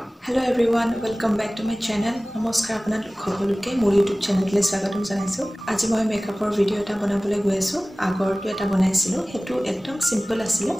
Hello' everyone welcome back to my channel নমস্কাৰ আপোনালোক সকলোকে মোৰ ইউটিউব চেনেললৈ স্বাগতম জনাইছোঁ। আজি মই মেকআপৰ ভিডিঅ' এটা বনাবলৈ গৈ আছোঁ। আগৰটো এটা বনাইছিলোঁ। সেইটো একদম চিম্পল আছিলে।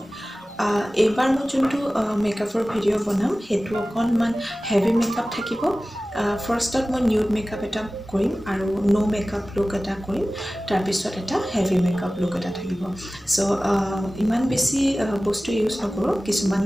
এইবাৰ মই যোনটো মেকআপৰ ভিডিঅ' বনাম সেইটো অকণমান হেভি মেকআপ থাকিব। ফাৰ্ষ্টত মই নিউড মেকআপ এটা কৰিম আৰু ন' মেকআপ লুক এটা কৰিম। তাৰপিছত এটা হেভি মেকআপ লুক এটা থাকিব। চ' ইমান বেছি বস্তু ইউজ নকৰোঁ। কিছুমান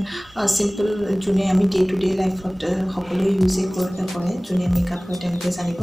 চিম্পল যোনে আমি ডে টু ডে লাইফত সকলোৱে ইউজেই কৰে যোনে মেকআপ হয় তেওঁলোকে জানিব।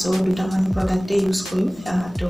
চ' দুটামান প্ৰডাক্টেই ইউজ কৰিম তো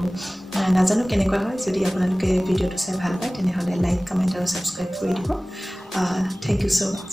নাজানো কেনেকুৱা হয় যদি আপোনালোকে ভিডিঅ'টো চাই ভাল পায় তেনেহ'লে লাইক কমেণ্ট আৰু ছাবস্ক্ৰাইব কৰি দিব। থেংক ইউ ছ' মাছ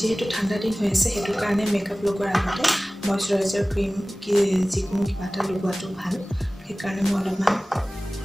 যিহেতু ঠাণ্ডা দিন হৈ আছে সেইটো কাৰণে মেকআপ লগোৱাৰ আগতে মইশ্চাৰাইজাৰ ক্ৰীম কি যিকোনো কিবা এটা লগোৱাটো ভাল। সেইকাৰণে মই অলপমান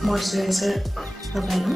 মইশ্চাৰাইজাৰ লগাই ল'ম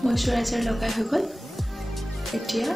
মইশ্চাৰাইজাৰ লগাই হৈ গ'ল। এতিয়া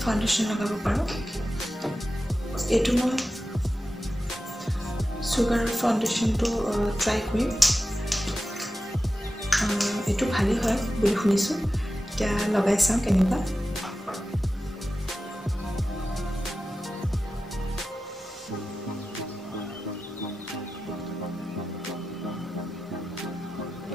ফাউণ্ডেশ্যন লগাব পাৰোঁ। এইটো মই চুগাৰৰ ফাউণ্ডেশ্যনটো ট্ৰাই কৰিম। এইটো ভালেই হয় বুলি শুনিছোঁ। এতিয়া লগাই চাওঁ কেনেকুৱা।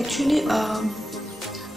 একচুৱেলি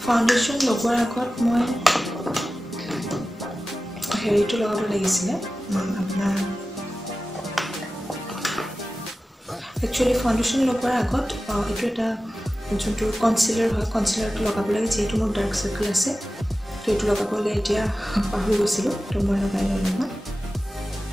ফাউণ্ডেশ্যন লগোৱাৰ আগত মই হেৰিটো লগাব লাগিছিলে আপোনাৰ একচুৱেলি ফাউণ্ডেশ্যন লগোৱাৰ আগত এইটো এটা যোনটো কনচিলাৰ হয় কনচিলাৰটো লগাব লাগে যিহেতু মোৰ ডাৰ্ক চাৰ্কেল আছে তো এইটো লগাবলৈ এতিয়া পাহৰি গৈছিলোঁ তো মই লগাই লওঁ অলপমান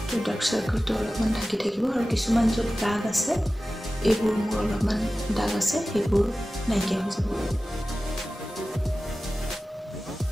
তো ডাৰ্ক চাৰ্কেলটো অলপমান ঢাকি থাকিব আৰু কিছুমান য'ত দাগ আছে এইবোৰ মোৰ অলপমান দাগ আছে সেইবোৰ নাইকিয়া হৈ যাব।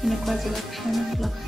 এনেকুৱা জেগা কিছুমানত লগাই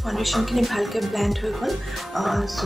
ফাউণ্ডেশ্যনখিনি ভালকৈ ব্লেণ্ড হৈ গ'ল চ'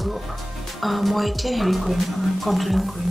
মই এতিয়া হেৰি কৰিম কণ্ট্ৰলিং কৰিম।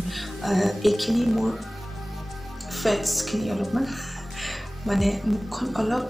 এইখিনি মোৰ ফেটছখিনি অলপমান মানে মুখখন অলপ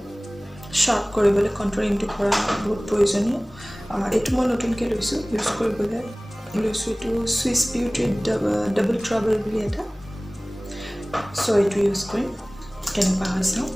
শ্বাৰ্প কৰিবলৈ কণ্ট্ৰলিংটো কৰা বহুত প্ৰয়োজনীয়। এইটো মই নতুনকৈ লৈছোঁ ইউজ কৰিবলৈ লৈছোঁ। এইটো চুইচ বিউটিৰ ডাবল ট্ৰাবল বুলি এটা। চ' এইটো ইউজ কৰিম কেনেকুৱা হয় চাওঁ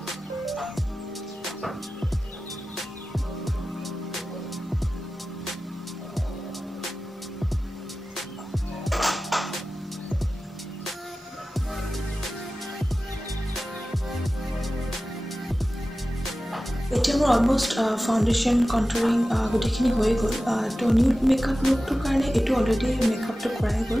মোৰ অলমষ্ট ফাউণ্ডেশ্যন কণ্ট্ৰলিং গোটেইখিনি হৈ গ'ল। তো নিউড মেকআপ লুকটোৰ কাৰণে এইটো অলৰেডি মেকআপটো কৰাই গ'ল।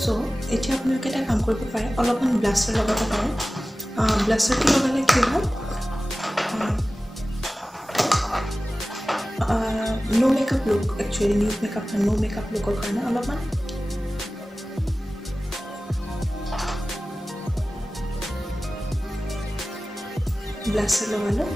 চ' এতিয়া আপোনালোকে এটা কাম কৰিব পাৰে অলপমান ব্লাছাৰ লগাব পাৰে। ব্লাছাৰটো লগালে কি হয়? No' makeup look actually nude makeup no' makeup লুকৰ কাৰণে অলপমান। ব্লাছাৰ লগালোঁ।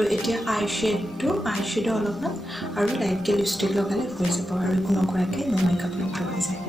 আৰু এতিয়া আই শ্বেডটো আই শ্বেডো অলপমান আৰু লাইটকৈ লিপষ্টিক লগালে হৈ যাব আৰু একো নকৰাকৈ ন' মেকআপ লুকটো হৈ যায়।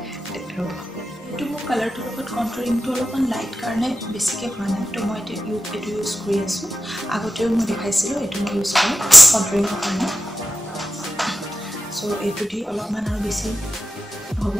এইটো মোৰ কালাৰটোৰ লগত কণ্ট্ৰলিংটো অলপমান লাইট কাৰণে বেছিকৈ হোৱা নাই। তো মই এতিয়া ইউ এইটো ইউজ কৰি আছোঁ। আগতেও মই দেখাইছিলোঁ এইটো মই ইউজ কৰোঁ কণ্ট্ৰলিঙৰ কাৰণে। চ' এইটো দি অলপমান আৰু বেছি হ'ব।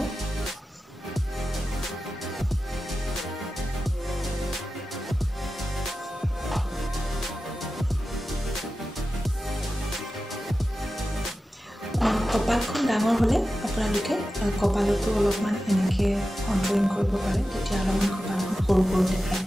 ডাঙৰ হ'লে আপোনালোকে কপালতো অলপমান এনেকৈ কণ্ট্ৰলিং কৰিব পাৰে তেতিয়া অলপমান কপালখন সৰু সৰু দেখায়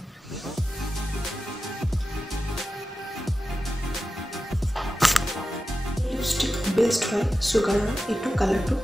লিপষ্টিক বেষ্ট হয় চুগাৰৰ এইটো কালাৰটো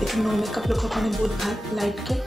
এইটো ন' মেকআপ লুকৰ কাৰণে বহুত ভাল লাইটকৈ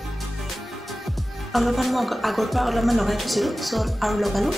অলপমান মই আগৰ পৰা অলপমান লগাই থৈছিলোঁ চ' আৰু লগালোঁ।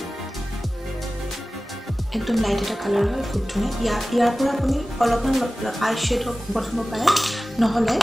একদম লাইট এটা কালাৰ হয় খুব ধুনীয়া। ইয়াৰ ইয়াৰ পৰা আপুনি অলপমান আই শ্বেড বনাব পাৰে। নহ'লে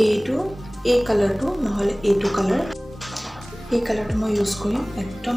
এইটো এই কালাৰটো নহ'লে এইটো কালাৰ এই কালাৰটো মই ইউজ কৰিম একদম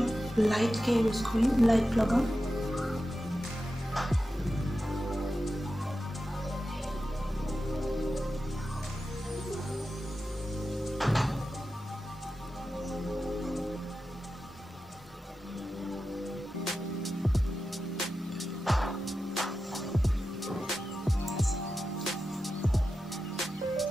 লাইটকৈ ইউজ কৰিম লাইট লগাম।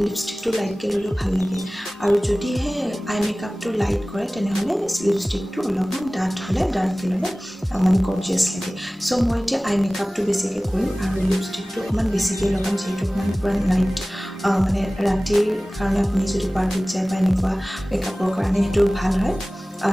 লিপষ্টিকটো লাইটকৈ ল'লেও ভাল লাগে। আৰু যদিহে আই মেকআপটো লাইট কৰে তেনেহ'লে লিপষ্টিকটো অলপমান ডাঠ হ'লে ডাৰ্ককৈ ল'লে মানে গৰ্জিয়াছ লাগে। চ' মই এতিয়া আই মেকআপটো বেছিকৈ কৰিম আৰু লিপষ্টিকটো অকণমান বেছিকৈ লগাম যিহেতু অকণমান পূৰা নাইট মানে ৰাতিৰ কাৰণে আপুনি যদি পাৰ্টিত যায় বা এনেকুৱা মেকআপৰ কাৰণে সেইটো ভাল হয়।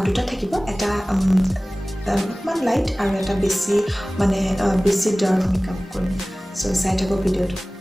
দুটা থাকিব এটা অকণমান লাইট আৰু এটা বেছি মানে বেছি ডাৰ্ক মেকআপ কৰিম। চ' চাই থাকক ভিডিঅ'টো।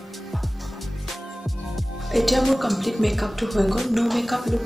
এতিয়া মোৰ কমপ্লিট মেকআপটো হৈ গ'ল। ন' মেকআপ লুক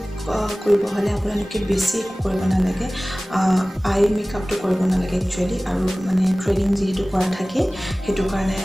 কৰিব হ'লে আপোনালোকে বেছি একো কৰিব নালাগে। আই মেকআপটো কৰিব নালাগে একচুৱেলি আৰু মানে থ্ৰেডিং যিহেতু কৰা থাকে সেইটো কাৰণে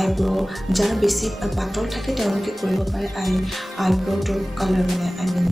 আইব্ৰ' যাৰ বেছি পাতল থাকে তেওঁলোকে কৰিব পাৰে। আই আইব্ৰ'টোৰ কালাৰ মানে আই মিন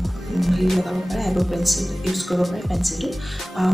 হেৰি লগাব পাৰে আইব্ৰ' পেঞ্চিল ইউজ কৰিব পাৰে পেঞ্চিলটো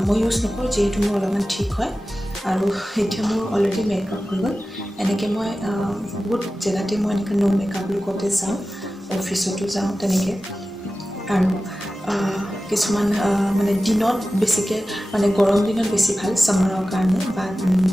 মই ইউজ নকৰোঁ যিহেতু মোৰ অলপমান ঠিক হয়। আৰু এতিয়া মোৰ অলৰেডি মেকআপ হৈ গ'ল। এনেকৈ মই বহুত জেগাতে মই এনেকৈ ন' মেকআপ লুকতে চাওঁ। অফিচতো যাওঁ তেনেকৈ। আৰু কিছুমান মানে দিনত বেছিকৈ মানে গৰম দিনত বেছি ভাল ছামাৰৰ কাৰণে বা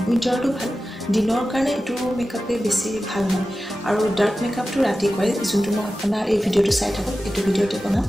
উইণ্টাৰতো ভাল। দিনৰ কাৰণে এইটো মেকআপেই বেছি ভাল হয়। আৰু ডাৰ্ক মেকআপটো ৰাতি কৰে যোনটো মই আপোনাৰ এই ভিডিঅ'টো চাই থাকোঁ এইটো ভিডিঅ'তে বনাম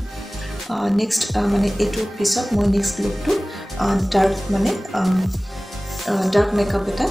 নেক্সট মানে এইটোৰ পিছত মই নেক্সট লুকটো ডাৰ্ক মানে ডাৰ্ক মেকআপ এটা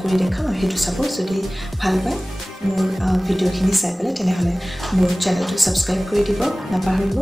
কৰি দেখাম আৰু সেইটো চাব যদি ভাল পায়। মোৰ ভিডিঅ'খিনি চাই পেলাই তেনেহ'লে মোৰ চেনেলটো ছাবস্ক্ৰাইব কৰি দিব নাপাহৰিব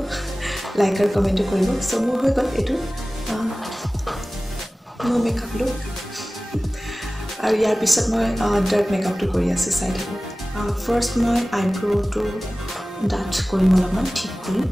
লাইক আৰু কমেণ্টো কৰিব। চ' মোৰ হৈ গ'ল এইটো মোৰ মেকআপ লুক আৰু ইয়াৰ পিছত মই ডাৰ্ক মেকআপটো কৰি আছোঁ চাই থাকোঁ। ফাৰ্ষ্ট মই আইব্ৰ'টো ডাঠ কৰিম অলপমান ঠিক কৰিম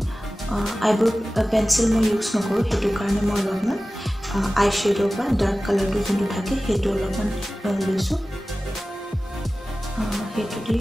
আইব্ৰ' পেঞ্চিল মই ইউজ নকৰোঁ সেইটো কাৰণে মই অলপমান আই শ্বেডৰ পৰা ডাৰ্ক কালাৰটো যোনটো থাকে সেইটো অলপমান লৈছোঁ। সেইটো দি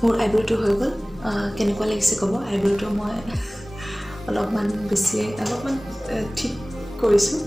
মোৰ আইব্ৰ'টো হৈ গ'ল। কেনেকুৱা লাগিছে ক'ব? আইব্ৰ'টো মই অলপমান বেছি অলপমান ঠিক কৰিছোঁ।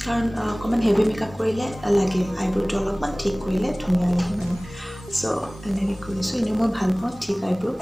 কাৰণ অকণমান হেভি মেকআপ কৰিলে লাগে। আইব্ৰ'টো অলপমান ঠিক কৰিলে ধুনীয়া লাগে মানে। চ' এনেকৈ কৰিছোঁ। এনেও মই ভাল পাওঁ ঠিক আইব্ৰ'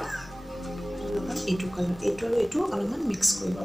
এইটো কালাৰ এইটো আৰু এইটো অলপমান মিক্স কৰিব।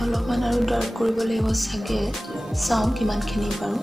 অলপমান আৰু ডাৰ্ক কৰিব লাগিব চাগে। চাওঁ কিমানখিনি পাৰোঁ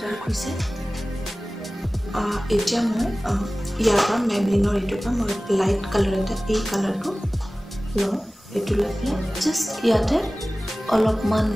ডাৰ্ক হৈছে এতিয়া মই ইয়াৰ পৰা মেমলিনৰ এইটোৰ পৰা মই লাইট কালাৰ এটা এই কালাৰটো লওঁ এইটো লৈ পেলাই জাষ্ট ইয়াতে অলপমান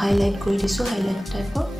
হাইলাইট কৰি দিছোঁ হাইলাইট টাইপৰ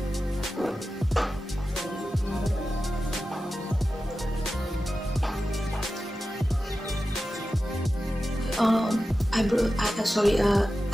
চৰি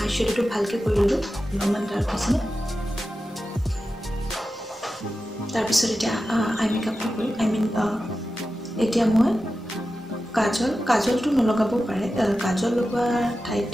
আই শ্বেডটো ভালকৈ কৰি ল'লোঁ অলপমান ডাৰ্ক হৈছিলে তাৰপিছত এতিয়া আই মেকআপটো কৰিম। আই মিন এতিয়া মই কাজল কাজলটো নলগাব পাৰে কাজল লগোৱা ঠাইত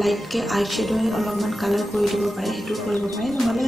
লাইটকৈ আই শ্বেডোৱে অলপমান কালাৰ কৰি দিব পাৰে সেইটো কৰিব পাৰে। নহ'লে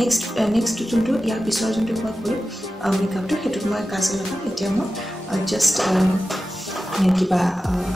নেক্সট নেক্সট যোনটো ইয়াৰ পিছৰ যোনটো মই কৰিম মেকআপটো সেইটোত মই কাজল লগাম। এতিয়া মই জাষ্ট কিবা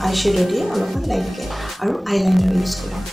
আই শ্বেডো দিয়ে অলপমান লাইটকৈ আৰু আইলাইনাৰ ইউজ কৰিম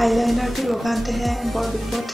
আইলাইনাৰটো লগাওঁতেহে বৰ বিপদ।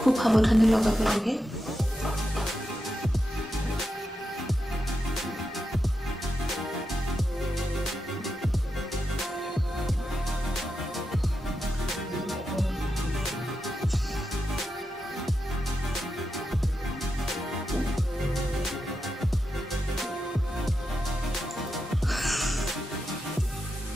খুব সাৱধানে লগাব লাগে।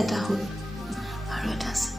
এটা হ'ল আৰু এটা আছে।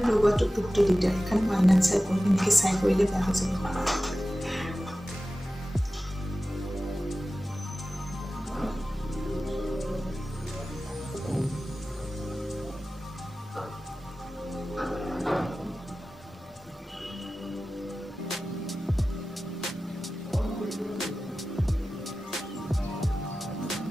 লগোৱাটো বহুতো দিগদাৰ সেইকাৰণে মই আইনাত চাই কৰোঁ চাই কৰিলে বেয়া হৈ যাব।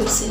হৈছে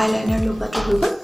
আইলাইনাৰ লগোৱাটো হৈ গ'ল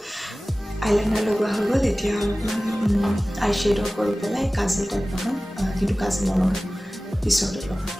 আইলাইনাৰ লগোৱা হৈ গ'ল এতিয়া অলপমান আই শ্বেডৰ কৰি পেলাই কাজল টাইপ লগাম কিন্তু কাজল নলগাম পিছতে লগাম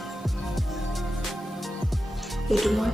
এইটো মই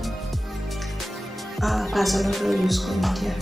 কাজলৰ দৰে ইউজ কৰিম এতিয়া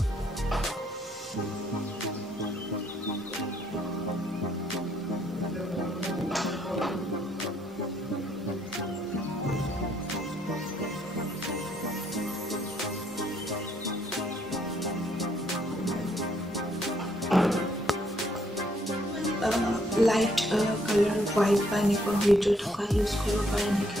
লাইট কালাৰ হোৱাইট বা এনেকুৱা গ্লিটাৰ থকা ইউজ কৰিব পাৰে নেকি?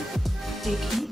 এইখিনি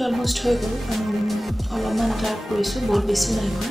অলমষ্ট হৈ গ'ল অলপমান ডাৰ্ক কৰিছোঁ বহুত বেছি নাই কৰা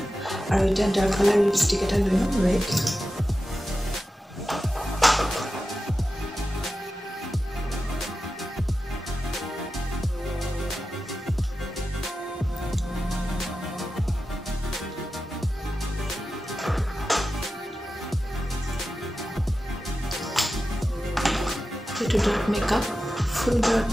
আৰু এতিয়া ডাৰ্ক কালাৰ লিপষ্টিক এটা লৈ ল'ম ৰেড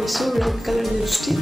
কৰিছোঁ ৰেড কালাৰ লিপষ্টিক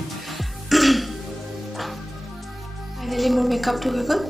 ফাইনেলি মোৰ মেকআপটো হৈ গ'ল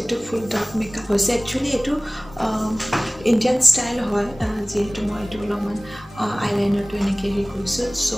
এইটো ফুল ডাৰ্ক মেকআপ হৈছে। একচুৱেলি এইটো ইণ্ডিয়ান ষ্টাইল হয় যিহেতু মই এইটো অলপমান আইলাইনাৰটো এনেকৈ হেৰি কৰিছোঁ। চ'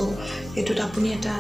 এইটোত আপুনি এটা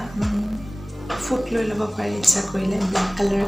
ফুট লৈ ল'ব পাৰে ইচ্ছা কৰিলে ব্লেক কালাৰ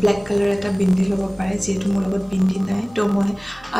ব্লেক কালাৰ এটা বিন্দি ল'ব পাৰে যিহেতু মোৰ লগত বিন্দি নাই। তো মই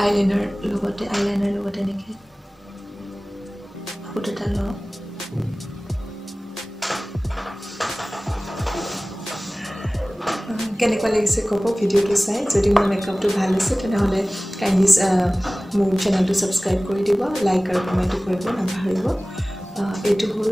আইলাইনাৰ লগতে আইলাইনাৰ লগতে এনেকৈ ফুট এটা লওঁ কেনেকুৱা লাগিছে ক'ব ভিডিঅ'টো চাই। যদি মোৰ মেকআপটো ভাল হৈছে তেনেহ'লে কাইণ্ডলি মোৰ চেনেলটো ছাবস্ক্ৰাইব কৰি দিব লাইক আৰু কমেণ্টো কৰিব নাপাহৰিব। এইটো হ'ল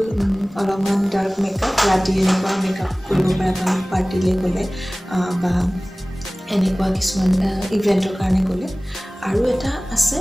অলপমান ডাৰ্ক মেকআপ ৰাতি এনেকুৱা মেকআপ কৰিব পাৰে আপোনালোক পাৰ্টিলৈ গ'লে বা এনেকুৱা কিছুমান ইভেণ্টৰ কাৰণে গ'লে। আৰু এটা আছে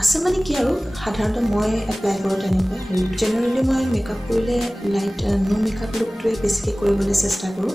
আছে মানে কি আৰু সাধাৰণতে মই এপ্লাই কৰোঁ তেনেকুৱা। হেৰি জেনেৰেলি মই মেকআপ কৰিলে লাইট ন' মেকআপ লুকটোৱে বেছিকৈ কৰিবলৈ চেষ্টা কৰোঁ।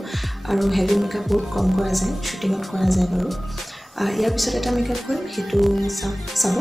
আৰু হেভি মেকআপ বহুত কম কৰা যায় শ্বুটিঙত কৰা যায় বাৰু। ইয়াৰ পিছত এটা মেকআপ কৰিম সেইটো চাব।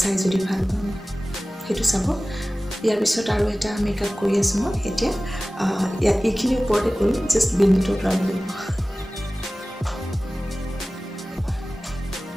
চাই যদি ভাল পাওঁ সেইটো চাব। ইয়াৰ পিছত আৰু এটা মেকআপ কৰি আছোঁ মই এতিয়া। ইয়াত এইখিনিৰ ওপৰতে কৰিম জাষ্ট বিন্দুটো আঁতৰাব লাগিব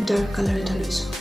ডাৰ্ক কালাৰ এটা লৈছোঁ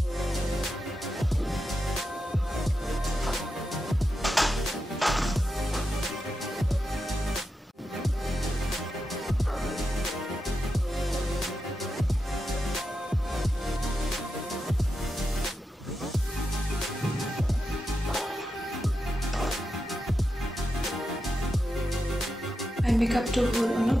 মেকআপটো হ'ল অলপ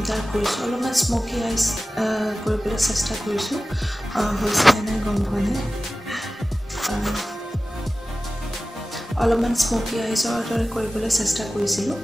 ডাৰ্ক কৰিছোঁ অলপমান স্মকি আইচ কৰিবলৈ চেষ্টা কৰিছোঁ হৈছেনে নাই গম পোৱা নাই অলপমান স্মকি আইচৰ দৰে কৰিবলৈ চেষ্টা কৰিছিলোঁ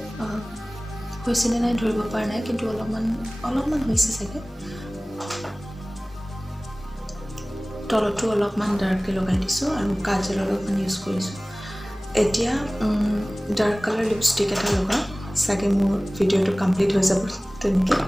হৈছেনে নাই ধৰিব পৰা নাই কিন্তু অলপমান অলপমান হৈছে চাগে তলতো অলপমান ডাৰ্ককৈ লগাই দিছোঁ আৰু কাজল অলপমান ইউজ কৰিছোঁ এতিয়া ডাৰ্ক কালাৰ লিপষ্টিক এটা লগাওঁ চাগে মোৰ ভিডিঅ'টো কমপ্লিট হৈ যাব তেনেকৈ।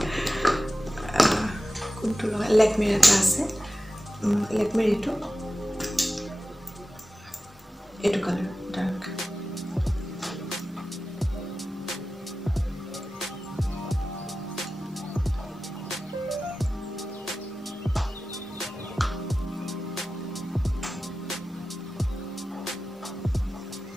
কোনটো লগাই লেকমিৰ এটা আছে। লেকমিৰ এইটো এইটো কালাৰ ডাৰ্ক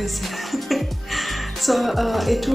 হৈছে চ' এইটো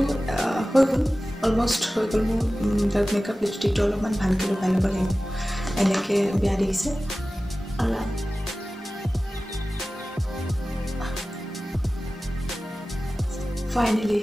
হৈ গ'ল। অলমষ্ট হৈ গ'ল মোৰ ডাৰ্ক মেকআপ লিপষ্টিকটো অলপমান ভালকৈ লগাই ল'ব লাগিব। এনেকৈ বেয়া দেখিছে ফাইনেলি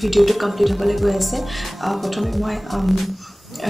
ভিডিঅ'টো কমপ্লিট হ'বলৈ গৈ আছে। প্ৰথমে মই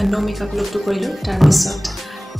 ন' মেকআপ লুকটো কৰিলোঁ। তাৰপিছত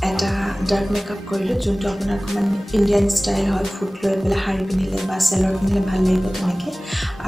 এটা ডাৰ্ক মেকআপ কৰিলোঁ যোনটো আপোনাৰ অকণমান ইণ্ডিয়ান ষ্টাইল হয় ফুট লৈ পেলাই শাৰী পিন্ধিলে বা চেলৰ পিন্ধিলে ভাল লাগিব তেনেকৈ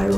আৰু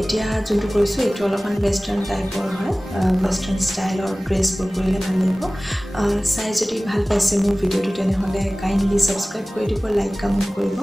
এতিয়া যোনটো কৰিছোঁ এইটো অলপমান ৱেষ্টাৰ্ণ টাইপৰ হয় ৱেষ্টাৰ্ণ ষ্টাইলৰ ড্ৰেছবোৰ কৰিলে ভাল লাগিব। চাই যদি ভাল পাইছে মোৰ ভিডিঅ'টো তেনেহ'লে কাইণ্ডলি ছাবস্ক্ৰাইব কৰি দিব লাইক কমেণ্ট কৰিব।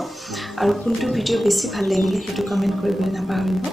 আৰু কোনটো ভিডিঅ' বেছি ভাল লাগিলে সেইটো কমেণ্ট কৰিবলৈ নাপাহৰিব।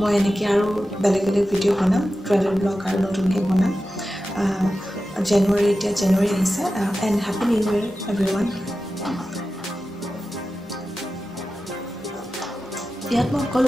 মই এনেকৈ আৰু বেলেগ বেলেগ ভিডিঅ' বনাম ট্ৰেভেল ব্লগ আৰু নতুনকৈ বনাম। জানুৱাৰী এতিয়া জানুৱাৰী আহিছে and happy new year everyone ইয়াত মই অকল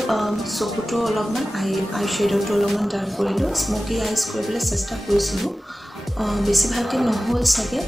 চকুটো অলপমান আই আই শ্বেডৰটো অলপমান ডাৰ্ক কৰিলোঁ স্মকি আইচ কৰিবলৈ চেষ্টা কৰিছিলোঁ। বেছি ভালকৈ নহ'ল চাগে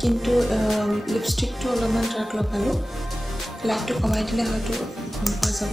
কিন্তু লিপষ্টিকটো অলপমান ডাৰ্ক লগালোঁ। লাইটটো কমাই দিলে হয়তো গম পোৱা যাব।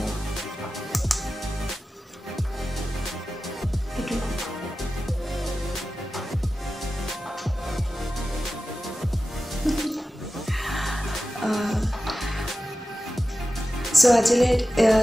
চ' আজিলৈ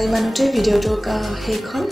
ইমানতে ভিডিঅ'টো শেষ হ'ল।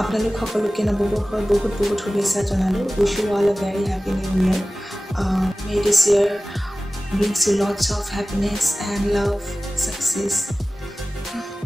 আপোনালোক সকলোকে নৱবৰ্ষৰ বহুত বহুত শুভেচ্ছা জনালোঁ। Wish you all a very happy new year may this year brings you lots of happiness and love success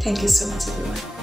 thank you so' much every